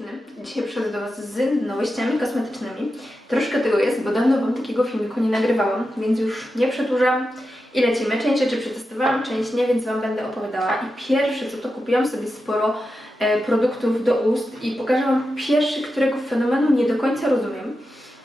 dziewczyny. Dzisiaj przychodzę do Was z nowościami kosmetycznymi. Troszkę tego jest, bo dawno Wam takiego filmiku nie nagrywałam, więc już nie przedłużam i lecimy. Część rzeczy przetestowałam, część nie, więc Wam będę opowiadała. I pierwsze co to kupiłam sobie sporo e, produktów do ust i pokażę Wam pierwszy, którego fenomenu nie do końca rozumiem.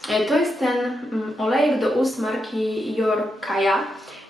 E, to jest ten mm, olejek do ust marki Yorkaya.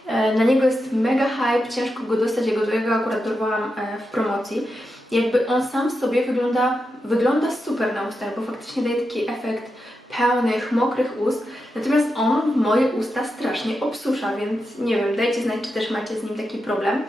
E, Na niego jest mega hype, ciężko go dostać, jego ja go akurat dorwałam e, w promocji. Jakby on sam sobie wygląda, wygląda super na ustach, bo faktycznie daje taki efekt pełnych, mokrych ust. Natomiast on moje usta strasznie obsusza, więc nie wiem, dajcie znać, czy też macie z nim taki problem.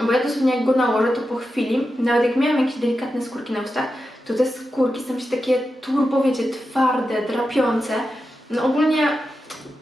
Bo ja dosłownie jak go nałożę, to po chwili, nawet jak miałam jakieś delikatne skórki na ustach, to te skórki są się takie turbo, wiecie, twarde, drapiące. No ogólnie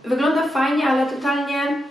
wygląda fajnie, ale totalnie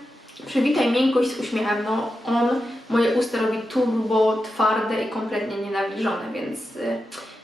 przywitaj miękkość z uśmiechem. No on moje usta robi turbo, twarde i kompletnie nienawilżone, więc y,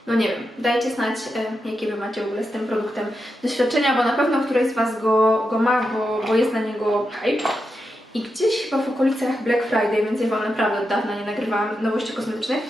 no nie wiem, dajcie znać, y, jakie Wy macie w ogóle z tym produktem doświadczenia, bo na pewno któryś z Was go, go ma, bo, bo jest na niego hype. I gdzieś chyba w okolicach Black Friday, więc ja Wam naprawdę od dawna nie nagrywałam nowości kosmetycznych,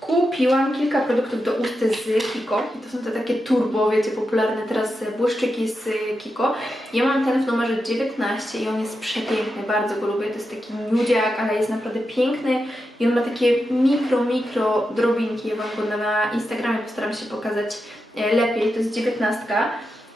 kupiłam kilka produktów do ust z Kiko. To są te takie turbo, wiecie, popularne teraz e, błyszczyki z e, Kiko. Ja mam ten w numerze 19 i on jest przepiękny, bardzo go lubię. To jest taki nudziak, ale jest naprawdę piękny i on ma takie mikro, mikro drobinki. Ja Wam go na Instagramie postaram się pokazać e, lepiej. To jest 19.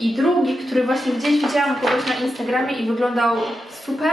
I drugi, który właśnie gdzieś widziałam kogoś na Instagramie i wyglądał super,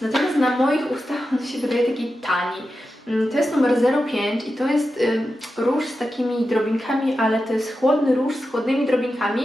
natomiast na moich ustach on się wydaje taki tani. Mm, To jest numer 05 i to jest y, róż z takimi drobinkami, ale to jest chłodny róż z chłodnymi drobinkami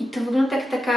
i to wygląda jak taka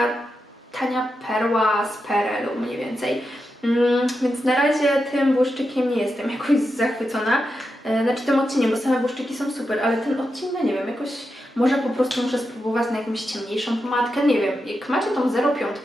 tania perła z perelu mniej więcej. Mm, więc na razie tym błyszczykiem nie jestem jakoś zachwycona. E, Znaczy tym odcieniem, bo same błyszczyki są super, ale ten odcień, no nie wiem, jakoś może po prostu muszę spróbować na jakąś ciemniejszą pomadkę, nie wiem. Jak macie tą 05,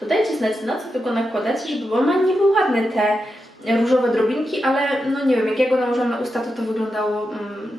to dajcie znać na co wy go nakładacie, żeby on ma niby ładne te różowe drobinki, ale no nie wiem, jak ja go nałożyłam na usta, to to wyglądało mm,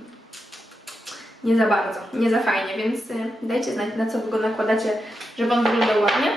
nie za bardzo, nie za fajnie, więc y, dajcie znać na co wy go nakładacie, żeby on wyglądał ładnie.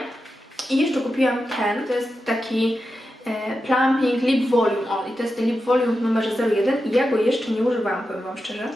I jeszcze kupiłam ten, to jest taki e, Plumping Lip Volume On i to jest Lip Volume w numerze 01 i ja go jeszcze nie używałam, powiem Wam szczerze.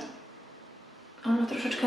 On ma troszeczkę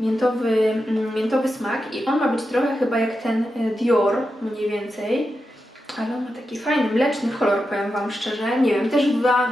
miętowy, mm, miętowy smak i on ma być trochę chyba jak ten e, Dior mniej więcej. Ale on ma taki fajny, mleczny kolor, powiem Wam szczerze. Nie wiem, też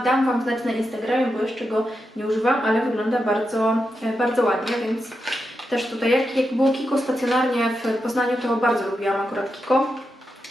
dam Wam znać na Instagramie, bo jeszcze go nie używam, ale wygląda bardzo, e, bardzo ładnie, więc też tutaj, jak, jak było Kiko stacjonarnie w Poznaniu, to bardzo lubiłam akurat Kiko.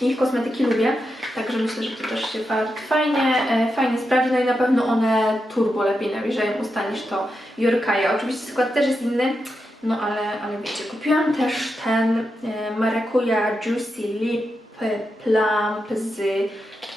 Ich kosmetyki lubię, także myślę, że to też się fa- fajnie, e, fajnie sprawdzi, no i na pewno one turbo lepiej nawilżają usta niż to Yorkaya. Oczywiście skład też jest inny, no ale, ale wiecie, kupiłam też ten e, Maracuja Juicy Lip Plump z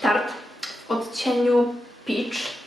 Tarte w odcieniu Peach.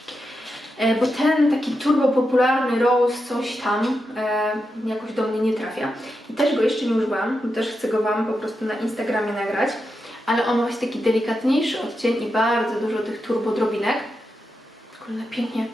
E, Bo ten taki turbo popularny Rose coś tam e, jakoś do mnie nie trafia. I też go jeszcze nie używałam, bo też chcę go Wam po prostu na Instagramie nagrać. Ale on ma właśnie taki delikatniejszy odcień i bardzo dużo tych turbo drobinek. Kurde, pięknie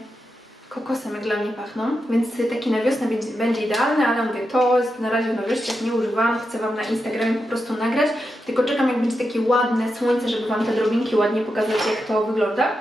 kokosem jak dla mnie pachną, więc taki na wiosnę będzie, będzie idealny, ale mówię, to na razie w nowościach, nie używałam, chcę Wam na Instagramie po prostu nagrać, tylko czekam jak będzie takie ładne słońce, żeby Wam te drobinki ładnie pokazać jak to wygląda.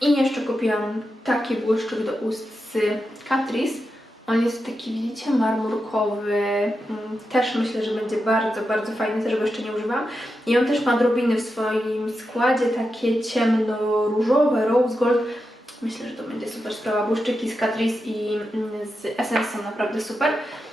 I jeszcze kupiłam taki błyszczyk do ust z Catrice. On jest taki, widzicie, marmurkowy. Mm, Też myślę, że będzie bardzo, bardzo fajny, też go jeszcze nie używam. I on też ma drobiny w swoim składzie, takie ciemno-różowe, rose gold. Myślę, że to będzie super sprawa. Błyszczyki z Catrice i mm, z Essence są naprawdę super.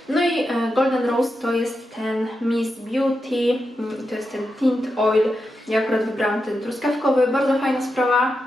No i e, Golden Rose to jest ten Miss Beauty, mm, to jest ten Tint Oil. Ja akurat wybrałam ten truskawkowy, bardzo fajna sprawa.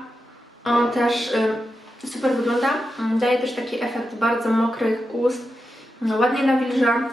On też y, super wygląda. Mm, Daje też taki efekt bardzo mokrych ust. No, ładnie nawilża.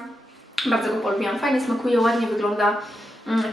Bardzo go polubiłam. Fajnie smakuje, ładnie wygląda.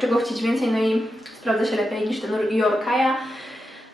Czego chcieć więcej, no i sprawdza się lepiej niż ten Yorkaya.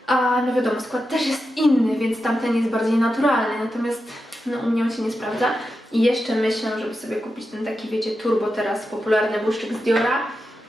A no wiadomo, skład też jest inny, więc tamten jest bardziej naturalny, natomiast no, u mnie on się nie sprawdza. I jeszcze myślę, żeby sobie kupić ten taki, wiecie, turbo teraz popularny błyszczyk z Diora.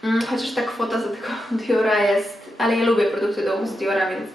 Mm, Chociaż ta kwota za tego Diora jest, ale ja lubię produkty do ust Diora, więc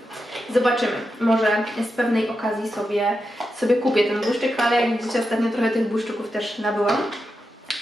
zobaczymy. Może z pewnej okazji sobie, sobie kupię ten błyszczyk, ale jak widzicie ostatnio trochę tych błyszczyków też nabyłam.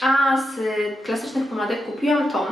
A z klasycznych pomadek kupiłam tą.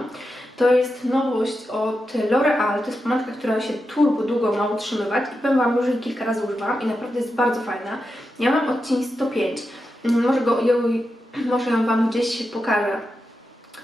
To jest nowość od L'Oreal. To jest pomadka, która się turbo długo ma utrzymywać i powiem Wam, już jej kilka razy używałam i naprawdę jest bardzo fajna. Ja mam odcień 105. Mm, Może, go, ją, może ją Wam gdzieś pokażę,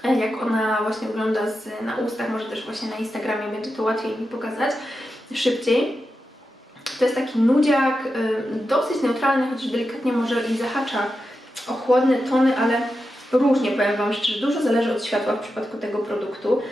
e, jak ona właśnie wygląda z, na ustach. Może też właśnie na Instagramie będzie to łatwiej mi pokazać szybciej. To jest taki nudziak, y, dosyć neutralny, chociaż delikatnie może i zahacza o chłodne tony, ale różnie powiem Wam szczerze. Dużo zależy od światła w przypadku tego produktu.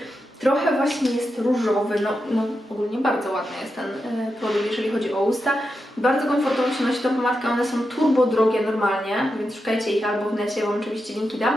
Trochę właśnie jest różowy, no, no ogólnie bardzo ładny jest ten y, produkt, jeżeli chodzi o usta. Bardzo komfortowo się nosi tą pomadkę, one są turbo drogie normalnie, więc szukajcie ich albo w necie, bo oczywiście linki dam,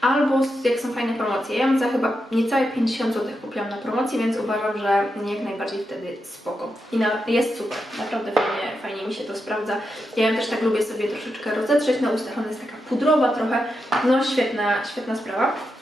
albo jak są fajne promocje. Ja ją za chyba niecałe 50 zł kupiłam na promocji, więc uważam, że jak najbardziej wtedy spoko. I na, jest super, naprawdę fajnie, fajnie mi się to sprawdza. Ja ją też tak lubię sobie troszeczkę rozetrzeć na ustach, ona jest taka pudrowa trochę, no świetna, świetna sprawa.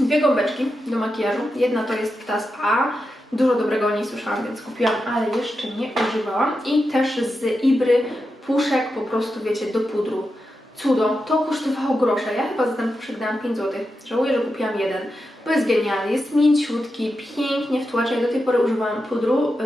Dwie gąbeczki do makijażu. Jedna to jest ta z A. Dużo dobrego o niej słyszałam, więc kupiłam, ale jeszcze nie używałam. I też z Ibry puszek po prostu, wiecie, do pudru. Cudo. To kosztowało grosze. Ja chyba za ten puszek dałam 5 zł. Żałuję, że kupiłam jeden, bo jest genialny. Jest mięciutki, pięknie wtłacza. Ja do tej pory używałam pudru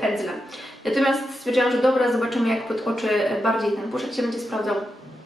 yy. Natomiast stwierdziłam, że dobra, zobaczymy jak pod oczy bardziej ten puszek się będzie sprawdzał.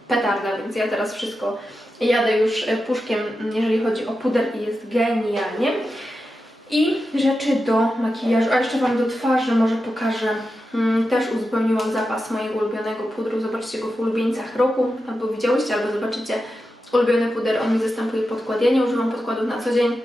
Petarda, więc ja teraz wszystko jadę już e, puszkiem, jeżeli chodzi o puder i jest genialnie. I rzeczy do makijażu, a jeszcze Wam do twarzy może pokażę. Mm, Też uzupełniłam zapas mojego ulubionego pudru. Zobaczcie go w ulubieńcach roku, albo widziałyście, albo zobaczycie ulubiony puder. On mi zastępuje podkład. Ja nie używam podkładów na co dzień.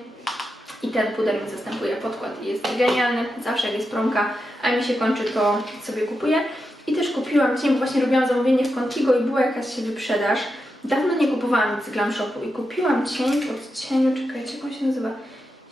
I ten puder mi zastępuje podkład i jest genialny. Zawsze jak jest promka, a mi się kończy, to sobie kupuję. I też kupiłam bo właśnie robiłam zamówienie w Contigo i była jakaś wyprzedaż. Dawno nie kupowałam nic Shopu i kupiłam cień w odcieniu, czekajcie, jak on się nazywa?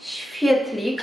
Świetlik.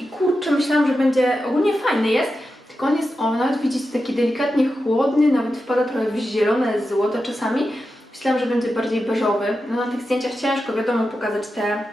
I kurczę, myślałam, że będzie ogólnie fajny jest, tylko on jest, o, nawet widzicie, taki delikatnie chłodny, nawet wpada trochę w zielone złoto czasami. Myślałam, że będzie bardziej beżowy. No na tych zdjęciach ciężko, wiadomo, pokazać te,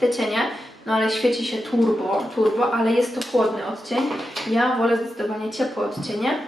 te cienie, no ale świeci się turbo, turbo, ale jest to chłodny odcień. Ja wolę zdecydowanie ciepłe odcienie,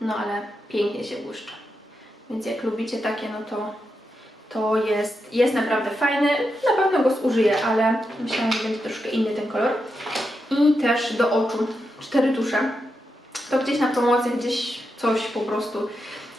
no ale pięknie się błyszczy. Więc jak lubicie takie, no to to jest, jest naprawdę fajny. Na pewno go zużyję, ale myślałam, że będzie troszkę inny ten kolor. I też do oczu cztery tusze. To gdzieś na promocji, gdzieś coś po prostu.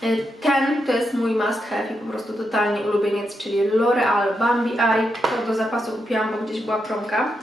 Y, Ten to jest mój must have i po prostu totalnie ulubieniec, czyli L'Oreal Bambi Eye. To do zapasu kupiłam, bo gdzieś była promka.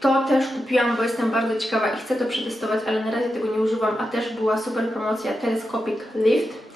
To też kupiłam, bo jestem bardzo ciekawa i chcę to przetestować, ale na razie tego nie używam, a też była super promocja Telescopic Lift.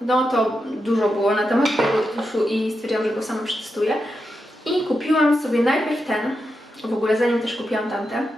No to dużo było na temat tego tuszu i stwierdziłam, że go sama przetestuję. I kupiłam sobie najpierw ten, w ogóle zanim też kupiłam tamte.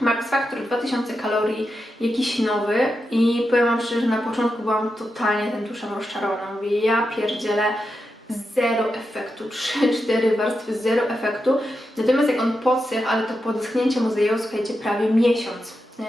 Max Factor 2000 kalorii, jakiś nowy i powiem Wam szczerze, że na początku byłam totalnie tym tuszem rozczarowana. Mówię, ja pierdzielę, zero efektu, 3-4 warstwy, zero efektu. Natomiast jak on podsychł, ale to podschnięcie mu zajęło, słuchajcie, prawie miesiąc, e,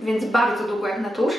więc bardzo długo jak na tusz.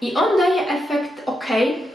I on daje efekt ok,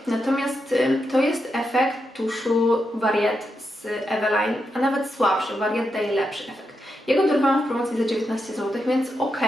natomiast y, to jest efekt tuszu Wariat z Eveline, a nawet słabszy. Wariat daje lepszy efekt. Jego dorwałam w promocji za 19 zł, więc ok.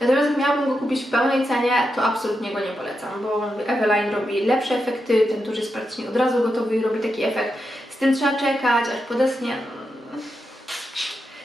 Natomiast jak miałabym go kupić w pełnej cenie, to absolutnie go nie polecam, bo Eveline robi lepsze efekty, ten tusz jest praktycznie od razu gotowy i robi taki efekt. Z tym trzeba czekać, aż podeschnie.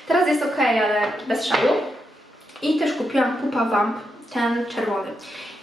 Teraz jest ok, ale bez szału. I też kupiłam Pupa Vamp, ten czerwony.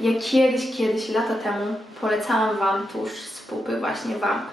Ja kiedyś, kiedyś, lata temu polecałam Wam tusz z pupy właśnie Vamp.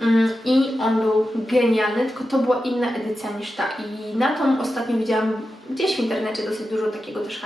Mm, I on był genialny, tylko to była inna edycja niż ta. I na tą ostatnio widziałam gdzieś w internecie dosyć dużo takiego też.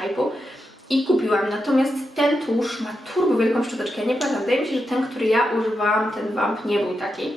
I kupiłam. Natomiast ten tusz ma turbo wielką szczoteczkę. Ja nie pamiętam, wydaje mi się, że ten, który ja używałam, ten Vamp nie był taki.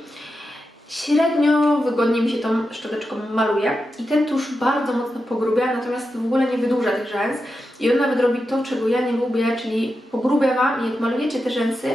Średnio wygodnie mi się tą szczoteczką maluje i ten tusz bardzo mocno pogrubia, natomiast w ogóle nie wydłuża tych rzęs i on nawet robi to, czego ja nie lubię, czyli pogrubia Wam i jak malujecie te rzęsy,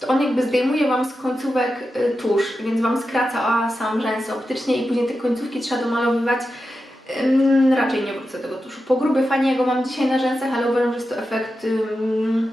to on jakby zdejmuje Wam z końcówek y, tusz, więc Wam skraca sam rzęsy optycznie i później te końcówki trzeba domalowywać. Ym, raczej nie wrócę tego tuszu. Pogrubię fajnie, jak go mam dzisiaj na rzęsach, ale uważam, że jest to efekt, ym,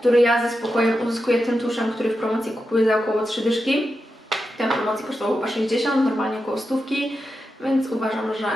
który ja ze spokojem uzyskuję tym tuszem, który w promocji kupuję za około 3 dyszki. Ten promocji kosztował chyba 60, normalnie około stówki, więc uważam, że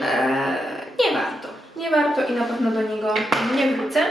e, nie warto. Nie warto i na pewno do niego nie wrócę.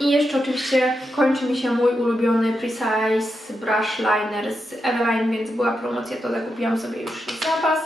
I jeszcze oczywiście kończy mi się mój ulubiony Precise Brush Liner z Eveline, więc była promocja, to zakupiłam sobie już zapas.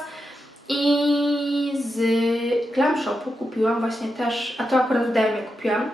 I z Glam Shopu kupiłam właśnie też, a to akurat w Demie kupiłam,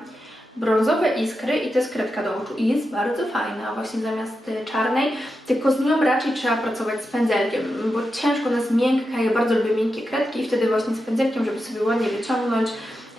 brązowe iskry i to jest kredka do oczu. I jest bardzo fajna, właśnie zamiast y, czarnej, tylko z nią raczej trzeba pracować z pędzelkiem, bo ciężko jest miękka, ja bardzo lubię miękkie kredki i wtedy właśnie z pędzelkiem, żeby sobie ładnie wyciągnąć,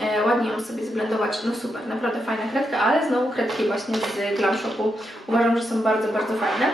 e, ładnie ją sobie zblendować, no super, naprawdę fajna kredka, ale znowu kredki właśnie z Glam Shopu. Uważam, że są bardzo, bardzo fajne.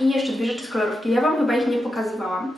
I jeszcze dwie rzeczy z kolorówki, ja Wam chyba ich nie pokazywałam.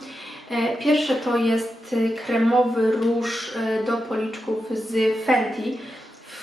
E, Pierwsze to jest y, kremowy róż y, do policzków z Fenty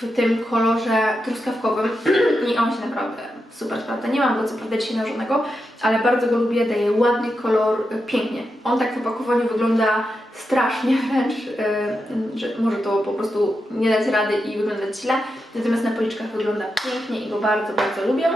w tym kolorze truskawkowym i on się naprawdę super sprawdza. Nie mam go co prawda dzisiaj nałożonego, ale bardzo go lubię, daje ładny kolor, y, pięknie. On tak w opakowaniu wygląda strasznie wręcz, y, że może to po prostu nie dać rady i wyglądać źle, natomiast na policzkach wygląda pięknie i go bardzo, bardzo lubię.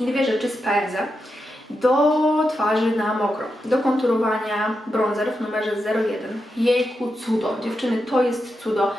I dwie rzeczy z PRZ do twarzy na mokro, do konturowania bronzer w numerze 01. Jejku, cudo. Dziewczyny, to jest cudo.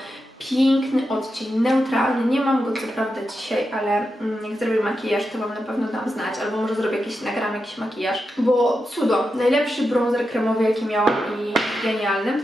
Piękny odcień, neutralny. Nie mam go co prawda dzisiaj, ale mm, jak zrobię makijaż, to Wam na pewno dam znać. Albo może zrobię jakiś, nagram jakiś makijaż. Bo cudo. Najlepszy bronzer kremowy, jaki miałam i genialny.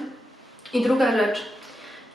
I druga rzecz,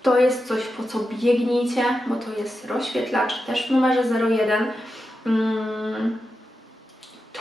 to jest coś, po co biegnijcie, bo to jest rozświetlacz, też w numerze 01. Mm,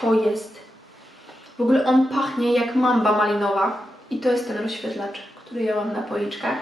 to jest. W ogóle on pachnie jak mamba malinowa. I to jest ten rozświetlacz, który ja mam na policzkach.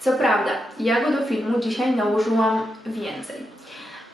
Co prawda, ja go do filmu dzisiaj nałożyłam więcej.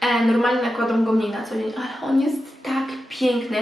E, normalnie nakładam go mniej na co dzień, ale on jest tak piękny.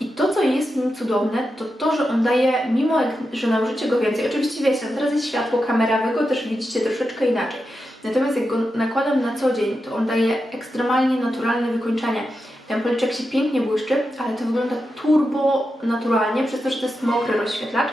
I to, co jest w nim cudowne, to to, że on daje, mimo że nałożycie go więcej, oczywiście wiecie, no teraz jest światło, kamera, wy go też widzicie troszeczkę inaczej. Natomiast jak go nakładam na co dzień, to on daje ekstremalnie naturalne wykończenie. Ten policzek się pięknie błyszczy, ale to wygląda turbo naturalnie, przez to, że to jest mokry rozświetlacz.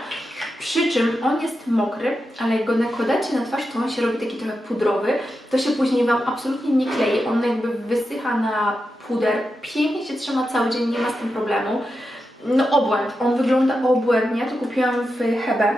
Przy czym on jest mokry, ale jak go nakładacie na twarz, to on się robi taki trochę pudrowy. To się później Wam absolutnie nie klei. On jakby wysycha na puder. Pięknie się trzyma cały dzień, nie ma z tym problemu. No obłęd. On wygląda obłędnie. To kupiłam w Hebe.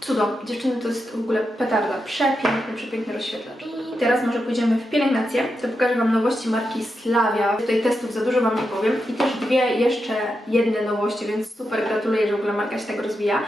Cudo. Dziewczyny, to jest w ogóle petarda. Przepiękny, przepiękny rozświetlacz. I teraz może pójdziemy w pielęgnację. To pokażę Wam nowości marki Slavia. Tutaj testów za dużo Wam nie powiem. I też dwie jeszcze jedne nowości, więc super gratuluję, że w ogóle marka się tak rozwija.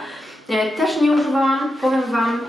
E, Też nie używałam, powiem Wam,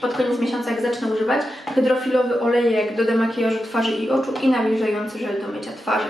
pod koniec miesiąca, jak zacznę używać, hydrofilowy olejek do demakijażu twarzy i oczu i nawilżający żel do mycia twarzy.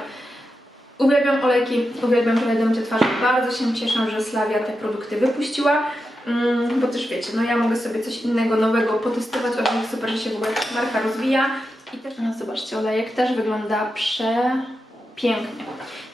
Uwielbiam olejki, uwielbiam żele do mycia twarzy. Bardzo się cieszę, że Slavia te produkty wypuściła, mm, bo też wiecie, no ja mogę sobie coś innego, nowego potestować. Olejek super, że się w ogóle marka rozwija. I też, no zobaczcie, olejek też wygląda przepięknie.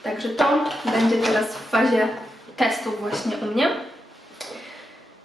Także to będzie teraz w fazie testów właśnie u mnie.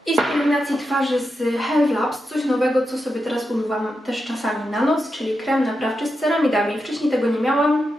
I z pielęgnacji twarzy z Health Labs, coś nowego, co sobie teraz używam też czasami na noc, czyli krem naprawczy z ceramidami. Wcześniej tego nie miałam.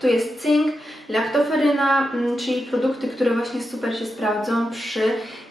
Tu jest cynk, laktoferyna, mm, czyli produkty, które właśnie super się sprawdzą przy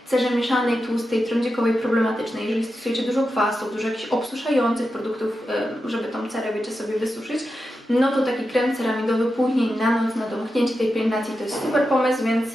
cerze mieszanej, tłustej, trądzikowej, problematycznej. Jeżeli stosujecie dużo kwasów, dużo jakichś obsuszających produktów, żeby tą cerę, wiecie, sobie wysuszyć, no to taki krem ceramidowy później na noc, na domknięcie tej pielęgnacji to jest super pomysł, więc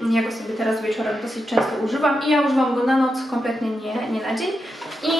ja go sobie teraz wieczorem dosyć często używam i ja używam go na noc, kompletnie nie, nie na dzień. I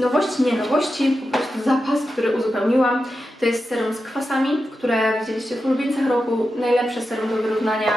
nowości, nie nowości, po prostu zapas, który uzupełniłam, to jest serum z kwasami, które widzieliście w ulubieńcach roku. Najlepsze serum do wyrównania,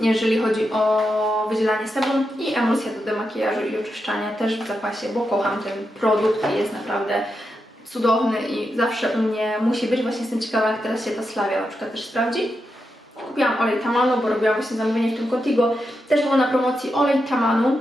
jeżeli chodzi o wydzielanie sebum i emulsja do demakijażu i oczyszczania też w zapasie, bo kocham ten produkt i jest naprawdę cudowny i zawsze u mnie musi być. Właśnie jestem ciekawa, jak teraz się ta Slavia na przykład też sprawdzi. Kupiłam olej Tamanu, bo robiłam właśnie zamówienie w tym Contigo. Też było na promocji olej Tamanu.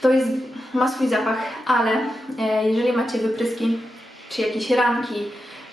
To jest, ma swój zapach, ale e, jeżeli macie wypryski, czy jakieś ranki,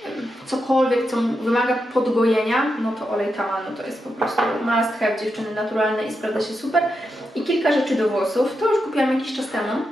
em, cokolwiek, co wymaga podgojenia, no to olej Tamanu to jest po prostu must have dziewczyny naturalne i sprawdza się super. I kilka rzeczy do włosów. To już kupiłam jakiś czas temu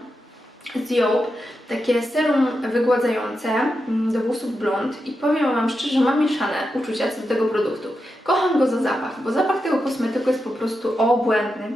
z Joe, takie serum wygładzające mm, do włosów blond i powiem Wam szczerze, mam mieszane uczucia co do tego produktu. Kocham go za zapach, bo zapach tego kosmetyku jest po prostu obłędny.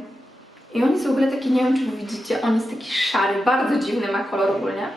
I on jest w ogóle taki, nie wiem czy widzicie, on jest taki szary, bardzo dziwny ma kolor ogólnie.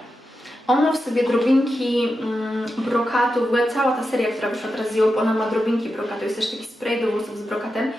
On ma w sobie drobinki mm, brokatu, w ogóle cała ta seria, która wyszła teraz z Joe, ona ma drobinki brokatu, jest też taki spray do włosów z brokatem.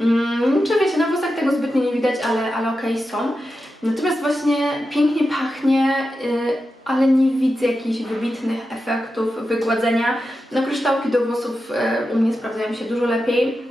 Mm, czy wiecie, na włosach tego zbytnio nie widać, ale, ale okej są. Natomiast właśnie pięknie pachnie, yy, ale nie widzę jakichś wybitnych efektów wygładzenia. No kryształki do włosów yy, u mnie sprawdzają się dużo lepiej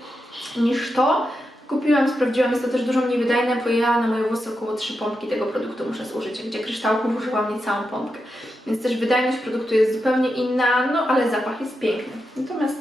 niż to. Kupiłam, sprawdziłam, jest to też dużo mniej wydajne, bo ja na moje włosy około 3 pompki tego produktu muszę zużyć, gdzie kryształków używam niecałą pompkę. Więc też wydajność produktu jest zupełnie inna, no ale zapach jest piękny. Natomiast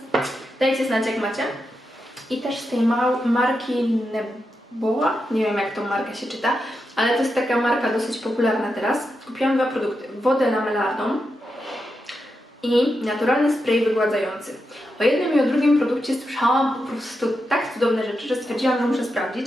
dajcie znać jak macie. I też z tej marki Neboa, nie wiem jak tą markę się czyta, ale to jest taka marka dosyć popularna teraz. Kupiłam dwa produkty, wodę lamelarną i naturalny spray wygładzający. O jednym i o drugim produkcie słyszałam po prostu tak cudowne rzeczy, że stwierdziłam, że muszę sprawdzić.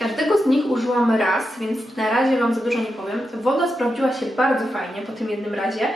Każdego z nich użyłam raz, więc na razie Wam za dużo nie powiem. Woda sprawdziła się bardzo fajnie po tym jednym razie.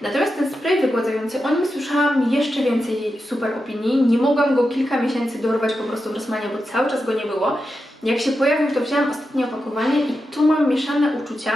Natomiast ten spray wygładzający, o nim słyszałam jeszcze więcej super opinii. Nie mogłam go kilka miesięcy dorwać po prostu w Rosmanie, bo cały czas go nie było. Jak się pojawił, to wzięłam ostatnie opakowanie i tu mam mieszane uczucia,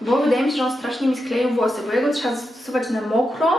bo wydaje mi się, że on strasznie mi skleił włosy, bo jego trzeba zastosować na mokro,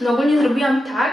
no ogólnie zrobiłam tak,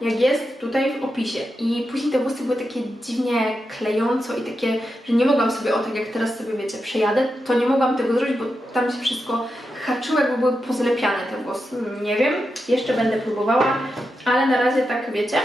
jak jest tutaj w opisie. I później te włosy były takie dziwnie klejąco i takie, że nie mogłam sobie, o tak jak teraz sobie wiecie, przejadę, to nie mogłam tego zrobić, bo tam się wszystko haczyło, jakby były pozlepiane te włosy. Nie wiem, jeszcze będę próbowała, ale na razie tak wiecie.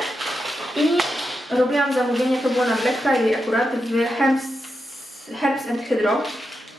I robiłam zamówienie, to było na Black Friday akurat w Herbs, and Hydro.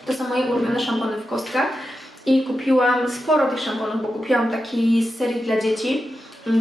To są moje ulubione szampony w kostkach. I kupiłam sporo tych szamponów, bo kupiłam taki z serii dla dzieci,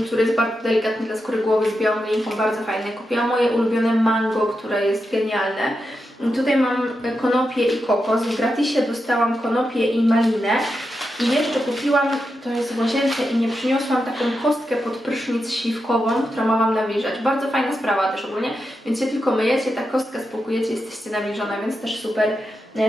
który jest bardzo delikatny dla skóry głowy z białą linką, bardzo fajny. Kupiłam moje ulubione mango, które jest genialne. Mm, Tutaj mam e, konopię i kokos. W gratisie dostałam konopię i malinę. I jeszcze kupiłam, to jest w łazience i nie przyniosłam taką kostkę pod prysznic śliwkową, która ma Wam nawilżać. Bardzo fajna sprawa też ogólnie, więc się tylko myjecie, ta kostka spłukujecie, jesteście nawilżona, więc też super,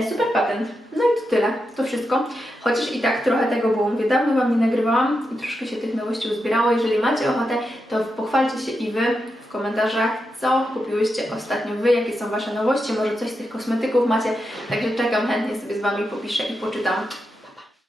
super patent. No i to tyle, to wszystko. Chociaż i tak trochę tego, bo mówię, dawno Wam nie nagrywałam i troszkę się tych nowości uzbierało. Jeżeli macie ochotę, to pochwalcie się i Wy w komentarzach, co kupiłyście ostatnio Wy, jakie są Wasze nowości, może coś z tych kosmetyków macie, także czekam, chętnie sobie z Wami popiszę i poczytam